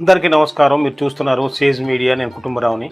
అందరికీ నమస్కారం. మీరు చూస్తున్నారు సేజ్ మీడియా. నేను కుటుంబరావుని.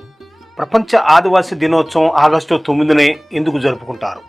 ప్రపంచ ఆదివాసీ దినోత్సవం ఆగస్టు తొమ్మిదినే ఎందుకు జరుపుకుంటారు?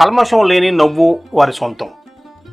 కల్మషం లేని నవ్వు వారి సొంతం.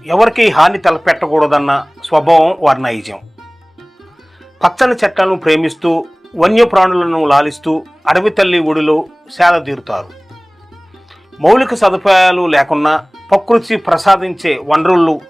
ఎవరికి హాని తలపెట్టకూడదన్న స్వభావం వారి నైజం. పచ్చని చెట్లను ప్రేమిస్తూ వన్యప్రాణులను లాలిస్తూ అడవి తల్లి ఒడిలో సేద తీరుతారు. మౌలిక సదుపాయాలు లేకున్నా ప్రకృతి ప్రసాదించే వనరులు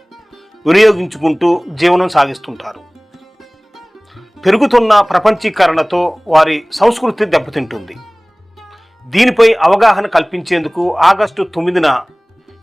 వినియోగించుకుంటూ జీవనం సాగిస్తుంటారు. పెరుగుతున్న ప్రపంచీకరణతో వారి సంస్కృతి దెబ్బతింటుంది. దీనిపై అవగాహన కల్పించేందుకు ఆగస్టు తొమ్మిదిన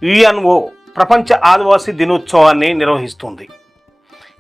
యుఎన్ఓ ప్రపంచ ఆదివాసీ దినోత్సవాన్ని నిర్వహిస్తుంది.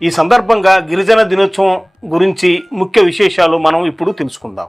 ఈ సందర్భంగా గిరిజన దినోత్సవం గురించి ముఖ్య విశేషాలు మనం ఇప్పుడు తెలుసుకుందాం.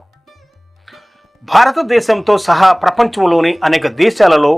భారతదేశంతో సహా ప్రపంచంలోని అనేక దేశాలలో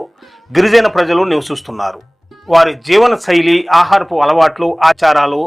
గిరిజన ప్రజలు నివసిస్తున్నారు. వారి జీవన శైలి ఆహారపు అలవాట్లు ఆచారాలు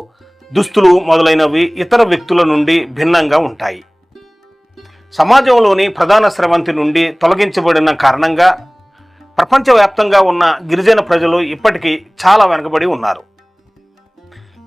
దుస్తులు మొదలైనవి ఇతర వ్యక్తుల నుండి భిన్నంగా ఉంటాయి. సమాజంలోని ప్రధాన స్రవంతి నుండి తొలగించబడిన కారణంగా ప్రపంచవ్యాప్తంగా ఉన్న గిరిజన ప్రజలు ఇప్పటికీ చాలా వెనకబడి ఉన్నారు.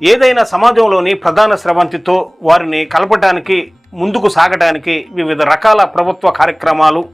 ఏదైనా సమాజంలోని ప్రధాన స్రవంతితో వారిని కలపటానికి ముందుకు సాగటానికి వివిధ రకాల ప్రభుత్వ కార్యక్రమాలు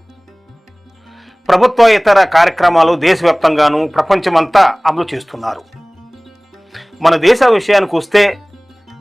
ప్రభుత్వేతర కార్యక్రమాలు దేశవ్యాప్తంగాను ప్రపంచమంతా అమలు చేస్తున్నారు. మన దేశ విషయానికి వస్తే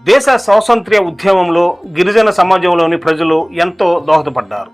దేశ స్వాతంత్ర్య ఉద్యమంలో గిరిజన సమాజంలోని ప్రజలు ఎంతో దోహదపడ్డారు.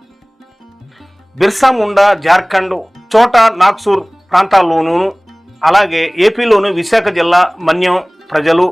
బిర్సా ముండా జార్ఖండ్ చోటా నాగ్సూర్ ప్రాంతాల్లోనూ అలాగే ఏపీలోని విశాఖ జిల్లా మన్యం ప్రజలు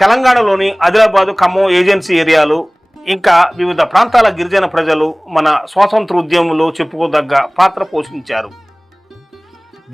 తెలంగాణలోని ఆదిలాబాదు ఖమ్మం ఏజెన్సీ ఏరియాలు ఇంకా వివిధ ప్రాంతాల గిరిజన ప్రజలు మన స్వాతంత్ర ఉద్యమంలో చెప్పుకోదగ్గ పాత్ర పోషించారు.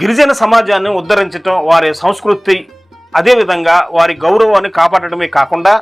గిరిజన సమాజాన్ని ఉద్ధరించడం వారి సంస్కృతి అదేవిధంగా వారి గౌరవాన్ని కాపాడటమే కాకుండా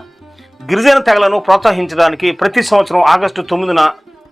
గిరిజన తెగలను ప్రోత్సహించడానికి ప్రతి సంవత్సరం ఆగస్టు తొమ్మిదిన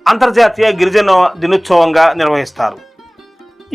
అంతర్జాతీయ గిరిజన దినోత్సవంగా నిర్వహిస్తారు.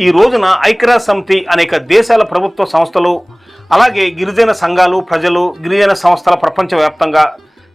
ఈ రోజున ఐక్యరాజ్య సమితి అనేక దేశాల ప్రభుత్వ సంస్థలు అలాగే గిరిజన సంఘాలు ప్రజలు గిరిజన సంస్థల ప్రపంచవ్యాప్తంగా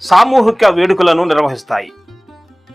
సామూహిక వేడుకలను నిర్వహిస్తాయి.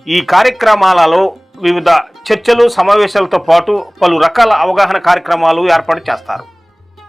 ఈ కార్యక్రమాలలో వివిధ చర్చలు సమావేశాలతో పాటు పలు రకాల అవగాహన కార్యక్రమాలు ఏర్పాటు చేస్తారు.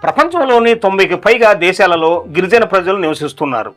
ప్రపంచంలోని తొంభైకి పైగా దేశాలలో గిరిజన ప్రజలు నివసిస్తున్నారు.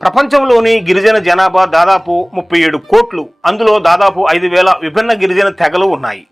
ప్రపంచంలోని గిరిజన జనాభా దాదాపు ముప్పై ఏడు కోట్లు. అందులో దాదాపు ఐదు వేల విభిన్న గిరిజన తెగలు ఉన్నాయి.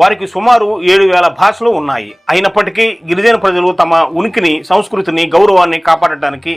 వారికి సుమారు ఏడు వేల భాషలు ఉన్నాయి. అయినప్పటికీ గిరిజన ప్రజలు తమ ఉనికిని సంస్కృతిని గౌరవాన్ని కాపాడటానికి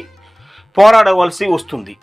పోరాడవలసి వస్తుంది.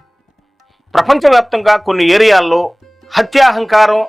ప్రపంచవ్యాప్తంగా కొన్ని ఏరియాల్లో హత్యాహంకారం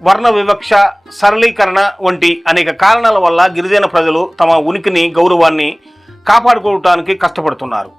వర్ణ వివక్ష సరళీకరణ వంటి అనేక కారణాల వల్ల గిరిజన ప్రజలు తమ ఉనికిని గౌరవాన్ని కాపాడుకోవటానికి కష్టపడుతున్నారు.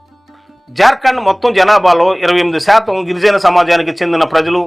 జార్ఖండ్ మొత్తం జనాభాలో ఇరవై ఎనిమిది శాతం గిరిజన సమాజానికి చెందిన ప్రజలు.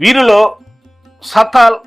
వీరిలో సతాల్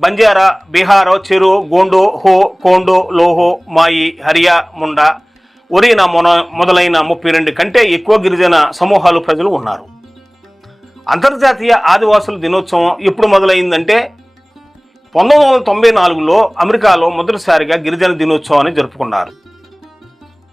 బంజారా బీహారో చెరు గోండో హో కోండో లోహో మాయి హరియా ముండా ఒరీనా మొన మొదలైన ముప్పై రెండు కంటే ఎక్కువ గిరిజన సమూహాలు ప్రజలు ఉన్నారు. అంతర్జాతీయ ఆదివాసుల దినోత్సవం ఎప్పుడు మొదలైందంటే పంతొమ్మిది వందల తొంభై నాలుగులో అమెరికాలో మొదటిసారిగా గిరిజన దినోత్సవాన్ని జరుపుకున్నారు.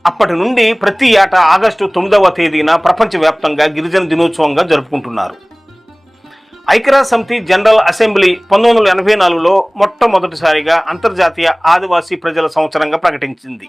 అప్పటి నుండి ప్రతి ఏటా ఆగస్టు తొమ్మిదవ తేదీన ప్రపంచవ్యాప్తంగా గిరిజన దినోత్సవంగా జరుపుకుంటున్నారు. ఐక్యరాజ్య సమితి జనరల్ అసెంబ్లీ పంతొమ్మిది వందల ఎనభై నాలుగులో మొట్టమొదటిసారిగా అంతర్జాతీయ ఆదివాసీ ప్రజల సంవత్సరంగా ప్రకటించింది.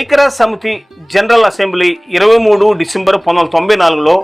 ఐక్యరాజ్య సమితి జనరల్ అసెంబ్లీ ఇరవై మూడు డిసెంబర్ పంతొమ్మిది వందల తొంభై నాలుగులో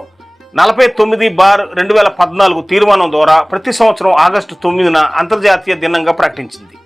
నలభై తొమ్మిది బార్ రెండు వేల పద్నాలుగు తీర్మానం ద్వారా ప్రతి సంవత్సరం ఆగస్టు తొమ్మిదిన అంతర్జాతీయ దినంగా ప్రకటించింది.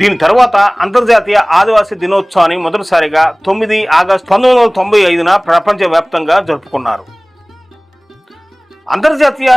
దీని తర్వాత అంతర్జాతీయ ఆదివాసీ దినోత్సవాన్ని మొదటిసారిగా తొమ్మిది ఆగస్టు పంతొమ్మిది వందల తొంభై ఐదున ప్రపంచవ్యాప్తంగా జరుపుకున్నారు. అంతర్జాతీయ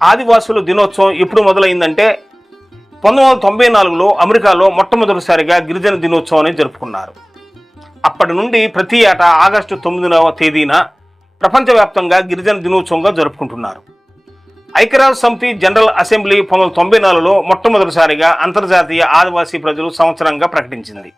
ఆదివాసుల దినోత్సవం ఎప్పుడు మొదలైందంటే పంతొమ్మిది వందల తొంభై నాలుగులో అమెరికాలో మొట్టమొదటిసారిగా గిరిజన దినోత్సవాన్ని జరుపుకున్నారు. అప్పటి నుండి ప్రతి ఏటా ఆగస్టు తొమ్మిదవ తేదీన ప్రపంచవ్యాప్తంగా గిరిజన దినోత్సవంగా జరుపుకుంటున్నారు. ఐక్యరాజ్య సమితి జనరల్ అసెంబ్లీ పంతొమ్మిది వందల తొంభై నాలుగులో మొట్టమొదటిసారిగా అంతర్జాతీయ ఆదివాసీ ప్రజలు సంవత్సరంగా ప్రకటించింది.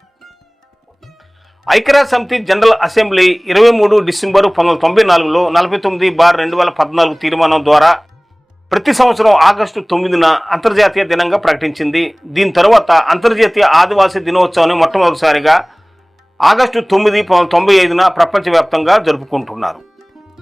ఐక్యరాజ్య సమితి జనరల్ అసెంబ్లీ ఇరవై మూడు డిసెంబర్ పంతొమ్మిది వందల తొంభై నాలుగులో నలభై తొమ్మిది బార్ రెండు వేల పద్నాలుగు తీర్మానం ద్వారా ప్రతి సంవత్సరం ఆగస్టు తొమ్మిదిన అంతర్జాతీయ దినంగా ప్రకటించింది. దీని తర్వాత అంతర్జాతీయ ఆదివాసీ దినోత్సవాన్ని మొట్టమొదటిసారిగా ఆగస్టు తొమ్మిది పంతొమ్మిది వందల తొంభై ఐదున ప్రపంచవ్యాప్తంగా జరుపుకుంటున్నారు.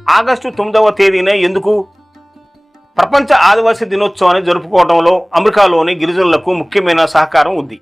ఆగస్టు తొమ్మిదవ తేదీనే ఎందుకు? ప్రపంచ ఆదివాసీ దినోత్సవాన్ని జరుపుకోవడంలో అమెరికాలోని గిరిజనులకు ముఖ్యమైన సహకారం ఉంది.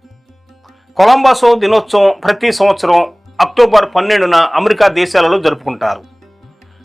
కొలంబసో దినోత్సవం ప్రతి సంవత్సరం అక్టోబర్ పన్నెండున అమెరికా దేశాలలో జరుపుకుంటారు.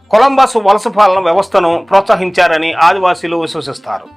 కొలంబస్ వలస పాలన వ్యవస్థను ప్రోత్సహించారని ఆదివాసీలు విశ్వసిస్తారు.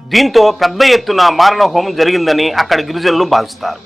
దీంతో పెద్ద ఎత్తున మారణ హోమం జరిగిందని అక్కడి గిరిజనులు భావిస్తారు.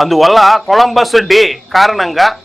అందువల్ల కొలంబస్ డే కారణంగా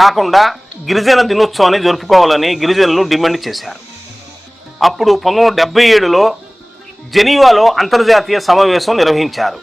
కాకుండా గిరిజన దినోత్సవాన్ని జరుపుకోవాలని గిరిజనులు డిమాండ్ చేశారు. అప్పుడు పంతొమ్మిది వందల డెబ్బై ఏడులో జెనీవాలో అంతర్జాతీయ సమావేశం నిర్వహించారు.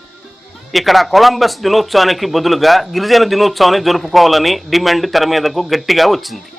ఇక్కడ కొలంబస్ దినోత్సవానికి బదులుగా గిరిజన దినోత్సవాన్ని జరుపుకోవాలని డిమాండ్ తెర మీదకు గట్టిగా వచ్చింది.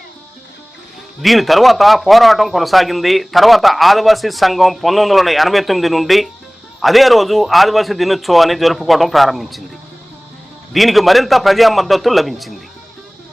దీని తర్వాత పోరాటం కొనసాగింది. తర్వాత ఆదివాసీ సంఘం పంతొమ్మిది వందల ఎనభై తొమ్మిది నుండి అదే రోజు ఆదివాసీ దినోత్సవాన్ని జరుపుకోవడం ప్రారంభించింది. దీనికి మరింత ప్రజా మద్దతు లభించింది.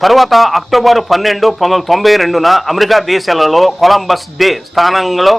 తరువాత అక్టోబర్ పన్నెండు పంతొమ్మిది వందల తొంభై రెండున అమెరికా దేశాలలో కొలంబస్ డే స్థానంలో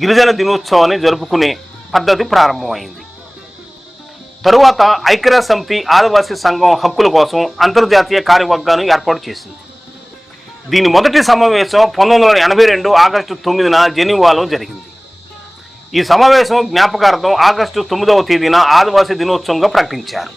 గిరిజన దినోత్సవాన్ని జరుపుకునే పద్ధతి ప్రారంభమైంది. తరువాత ఐక్యరాజ్య సమితి ఆదివాసీ సంఘం హక్కుల కోసం అంతర్జాతీయ కార్యవర్గాన్ని ఏర్పాటు చేసింది. దీని మొదటి సమావేశం పంతొమ్మిది వందల ఎనభై రెండు ఆగస్టు తొమ్మిదిన జెనీవాలో జరిగింది. ఈ సమావేశం జ్ఞాపకార్థం ఆగస్టు తొమ్మిదవ తేదీన ఆదివాసీ దినోత్సవంగా ప్రకటించారు.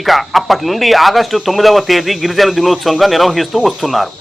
ఇక అప్పటి నుండి ఆగస్టు తొమ్మిదవ తేదీ గిరిజన దినోత్సవంగా నిర్వహిస్తూ వస్తున్నారు.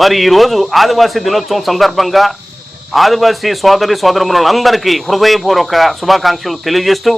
మరి ఈరోజు ఆదివాసీ దినోత్సవం సందర్భంగా ఆదివాసీ సోదరి సోదరులందరికీ హృదయపూర్వక శుభాకాంక్షలు తెలియజేస్తూ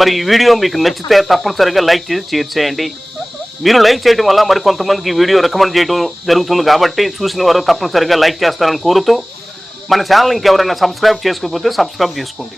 మరి ఈ వీడియో మీకు నచ్చితే తప్పనిసరిగా లైక్ చేసి షేర్ చేయండి. మీరు లైక్ చేయడం వల్ల మరి కొంతమందికి ఈ వీడియో రికమెండ్ చేయడం జరుగుతుంది కాబట్టి చూసిన వారు తప్పనిసరిగా లైక్ చేస్తారని కోరుతూ మన ఛానల్ ఇంకెవరైనా సబ్స్క్రైబ్ చేసుకోకపోతే సబ్స్క్రైబ్ చేసుకోండి.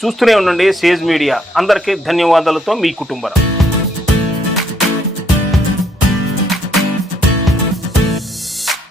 చూస్తూనే ఉండండి సేజ్ మీడియా. అందరికీ ధన్యవాదాలతో మీ కుటుంబం